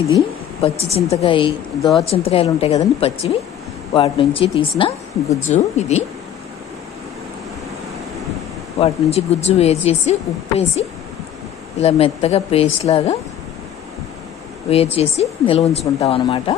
ఇది పచ్చి చింతకాయ దోర చింతకాయలు ఉంటాయి కదండి పచ్చివి. వాటి నుంచి తీసిన గుజ్జు ఇది. వాటి నుంచి గుజ్జు వేరు చేసి ఉప్పేసి ఇలా మెత్తగా పేస్ట్ లాగా వేరు చేసి నిల్వ ఉంచుకుంటాం అనమాట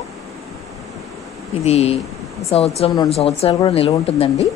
ఇది సంవత్సరం రెండు సంవత్సరాలు కూడా నిల్వ ఉంటుందండి.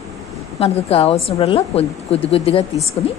మనకు కావాల్సినప్పుడల్లా కొద్ది కొద్ది కొద్దిగా తీసుకుని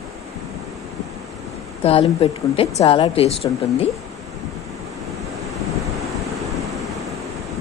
తాలింపు పెట్టుకుంటే చాలా టేస్ట్ ఉంటుంది.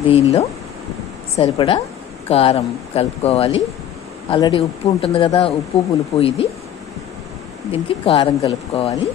దీనిలో సరిపడా కారం కలుపుకోవాలి. ఆల్రెడీ ఉప్పు ఉంటుంది కదా ఉప్పు పులుపు ఇది. దీనికి కారం కలుపుకోవాలి.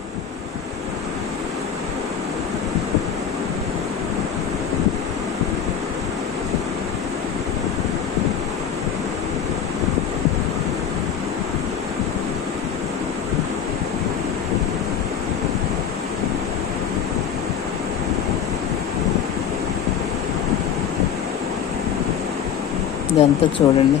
ఇదంతా చూడండి.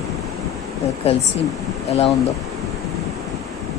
కలిసి ఎలా ఉందో.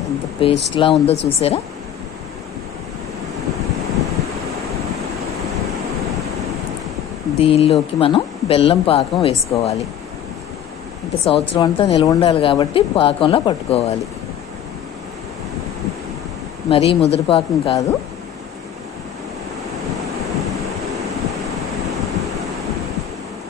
ఎంత పేస్ట్లా ఉందో చూసారా? దీనిలోకి మనం బెల్లం పాకం వేసుకోవాలి. అంటే సంవత్సరం అంతా నిల్వ ఉండాలి కాబట్టి పాకంలో పట్టుకోవాలి. మరీ ముదురు పాకం కాదు.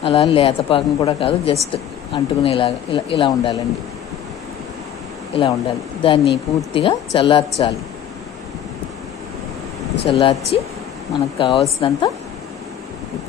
అలా లేతపాకం కూడా కాదు జస్ట్ అంటుకునేలాగా ఇలా ఇలా ఉండాలండి. ఇలా ఉండాలి. దాన్ని పూర్తిగా చల్లార్చాలి. చల్లార్చి మనకు కావాల్సినంత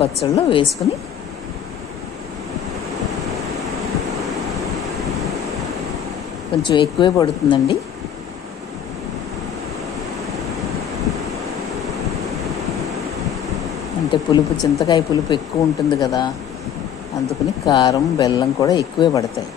పచ్చళ్ళు పచ్చళ్ళలో వేసుకుని కొంచెం ఎక్కువే పడుతుందండి. అంటే పులుపు చింతకాయ పులుపు ఎక్కువ ఉంటుంది కదా. అందుకని కారం బెల్లం కూడా ఎక్కువే పడతాయి.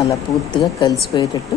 అలా పూర్తిగా కలిసిపోయేటట్టు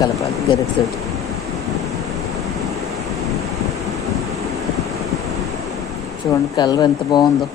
కలపాలి గరిటతోటి. చూడండి కలర్ ఎంత బాగుందో.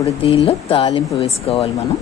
ఇప్పుడు దీనిలో తాలింపు వేసుకోవాలి మనం.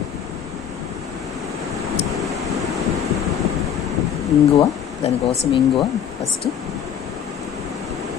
ఇంగువ దానికోసం ఇంగువ ఫస్ట్.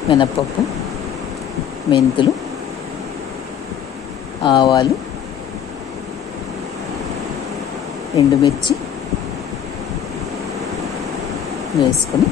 మినప్పప్పు మెంతులు ఆవాలు ఎండుమిర్చి వేసుకొని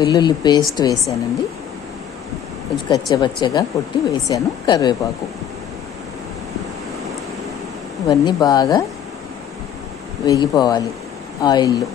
వెల్లుల్లి పేస్ట్ వేసానండి. కొంచెం కచ్చపచ్చగా కొట్టి వేసాను కరివేపాకు. ఇవన్నీ బాగా వేగిపోవాలి ఆయిల్లో.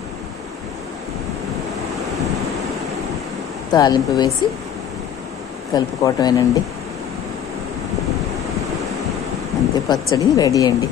తాలింపు వేసి కలుపుకోవటమేనండి. అంతే పచ్చడి రెడీ అండి.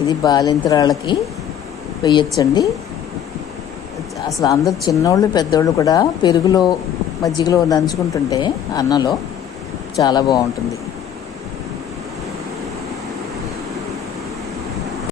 ఇది బాలింతరాళ్ళకి వేయచ్చండి. అసలు అందరు చిన్నోళ్ళు పెద్దోళ్ళు కూడా పెరుగులో మజ్జిగలో దంచుకుంటుంటే అన్నంలో చాలా బాగుంటుంది.